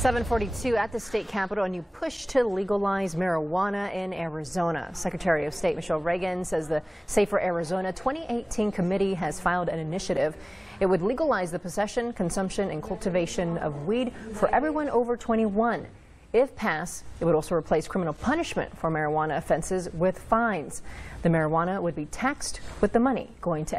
742 at the state capitol, a new push to legalize marijuana in Arizona. Secretary of State Michele Reagan says the Safer Arizona 2018 committee has filed an initiative. It would legalize the possession, consumption, and cultivation of weed for everyone over 21. If passed, it would also replace criminal punishment for marijuana offenses with fines. The marijuana would be taxed with the money going to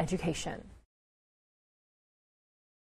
education.